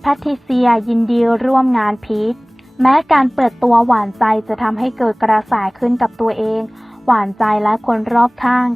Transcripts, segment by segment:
แพทริเซียยินดีร่วมงานพีทแม้การเปิดตัวหวานใจจะทำให้เกิดกระแสขึ้นกับตัวเอง หวานใจและคนรอบข้าง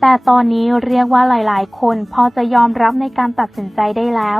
แต่ตอนนี้เรียกว่าหลาย ๆ คนพอจะยอมรับในการตัดสินใจได้แล้ว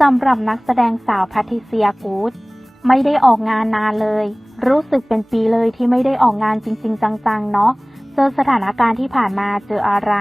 สำหรับนักแสดงสาวแพทริเซียกูดไม่ได้ออกงานนานเลย รู้สึกเป็นปีเลยที่ไม่ได้ออกงานจริง ๆ จัง ๆ เนาะเจอสถานการณ์ที่ผ่านมาเจออะไร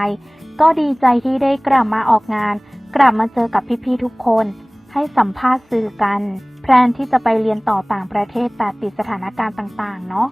ก็ดีใจที่ได้กลับมาออกงาน กลับมาเจอกับพี่ ๆ ทุกคน ให้สัมภาษณ์สื่อกัน แพลนที่จะไปเรียนต่อต่างประเทศแต่ติดสถานการณ์ต่างๆ เนาะ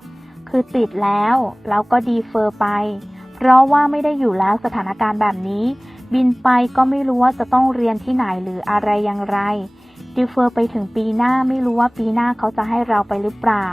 คือติดแล้วแล้วก็ดีเฟอร์ไป เพราะว่าไม่ได้อยู่แล้วสถานการณ์แบบนี้ บินไปก็ไม่รู้ว่าจะต้องเรียนที่ไหนหรืออะไรอย่างไรดีเฟอร์ไปถึงปีหน้าไม่รู้ว่าปีหน้าเขาจะให้เราไปหรือเปล่า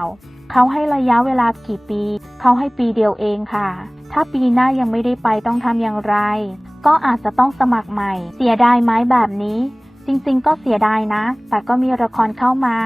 เขาให้ระยะเวลากี่ปี เขาให้ปีเดียวเองค่ะ ถ้าปีหน้ายังไม่ได้ไปต้องทำอย่างไร ก็อาจจะต้องสมัครใหม่ เสียดายไหมแบบนี้ จริงๆ ก็เสียดายนะ แต่ก็มีละครเข้ามา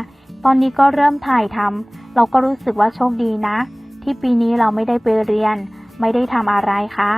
ตอนนี้ก็เริ่มถ่ายทำ เราก็รู้สึกว่าโชคดีนะ ที่ปีนี้เราไม่ได้ไปเรียน ไม่ได้ทำอะไรค่ะ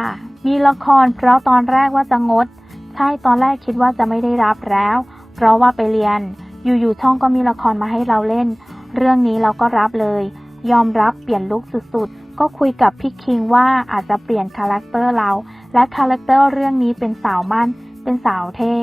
มีละครเพราะตอนแรกว่าจะงด ใช่ตอนแรกคิดว่าจะไม่ได้รับแล้ว เพราะว่าไปเรียน อยู่ๆช่องก็มีละครมาให้เราเล่น เรื่องนี้เราก็รับเลย ยอมรับเปลี่ยนลุคสุดๆ ก็คุยกับพี่คิงว่าอาจจะเปลี่ยนคาแรคเตอร์เรา และคาแรคเตอร์เรื่องนี้เป็นสาวมั่น เป็นสาวเท่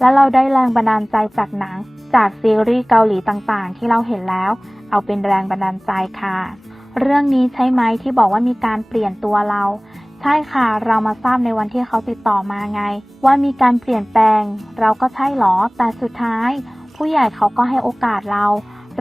และเราได้แรงบันดาลใจจากหนัง จากซีรีส์เกาหลีต่างๆ ที่เราเห็นแล้ว เอาเป็นแรงบันดาลใจค่ะ เรื่องนี้ใช่ไหมที่บอกว่ามีการเปลี่ยนตัวเรา ใช่ค่ะ เรามาทราบในวันที่เขาติดต่อมาไง ว่ามีการเปลี่ยนแปลง เราก็ใช่หรอ แต่สุดท้าย ผู้ใหญ่เขาก็ให้โอกาสเรา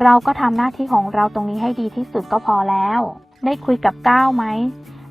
เราก็ทำหน้าที่ของเราตรงนี้ให้ดีที่สุดก็พอแล้ว ได้คุยกับก้าวไหม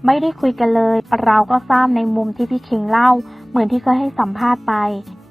ไม่ได้คุยกันเลย เราก็ทราบในมุมที่พี่คิงเล่า เหมือนที่เคยให้สัมภาษณ์ไป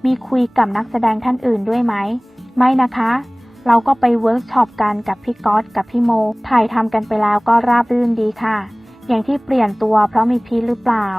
มีคุยกับนักแสดงท่านอื่นด้วยไหม ไม่นะคะ เราก็ไปเวิร์กช็อปกันกับพี่ก๊อตกับพี่โม ถ่ายทำกันไปแล้วก็ราบรื่นดีค่ะ อย่างที่เปลี่ยนตัวเพราะมีพีหรือเปล่า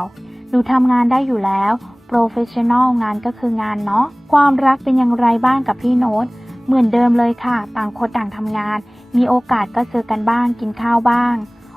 หนูทำงานได้อยู่แล้ว โปรเฟชชั่นอลงานก็คืองานเนาะ ความรักเป็นอย่างไรบ้างกับพี่โน้ต เหมือนเดิมเลยค่ะ ต่างคนต่างทำงาน มีโอกาสก็เจอกันบ้าง กินข้าวบ้าง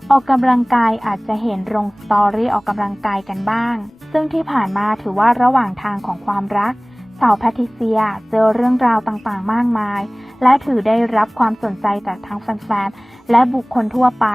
ออกกำลังกายอาจจะเห็นลงสตอรี่ออกกำลังกายกันบ้าง ซึ่งที่ผ่านมาถือว่าระหว่างทางของความรัก สาวแพทริเซียเจอเรื่องราวต่างๆ มากมาย และถือได้รับความสนใจจากทั้งแฟนๆ และบุคคลทั่วไป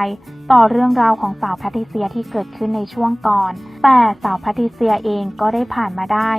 ต่อเรื่องราวของสาวแพทริเซียที่เกิดขึ้นในช่วงก่อน แต่สาวแพทริเซียเองก็ได้ผ่านมาได้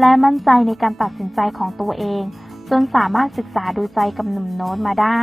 และมั่นใจในการตัดสินใจของตัวเอง จนสามารถศึกษาดูใจกับหนุ่มโน้ตมาได้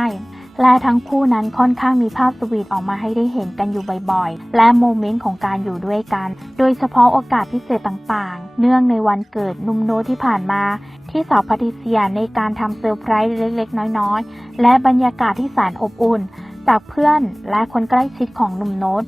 และทั้งคู่นั้นค่อนข้างมีภาพสวีทออกมาให้ได้เห็นกันอยู่บ่อยๆ และโมเมนต์ของการอยู่ด้วยกัน โดยเฉพาะโอกาสพิเศษต่างๆ เนื่องในวันเกิดนุ่มโนที่ผ่านมา ที่สาวพทริเซียในการทำเซอร์ไพรส์เล็กๆ น้อยๆ และบรรยากาศที่แสนอบอุ่น จากเพื่อนและคนใกล้ชิดของนุ่มโนต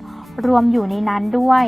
รวมอยู่ในนั้นด้วย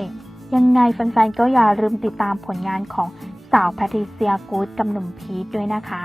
ยังไงแฟนๆก็อย่าลืมติดตามผลงานของสาวแพทริเซียกูดกับหนุ่มพีทด้วยนะคะ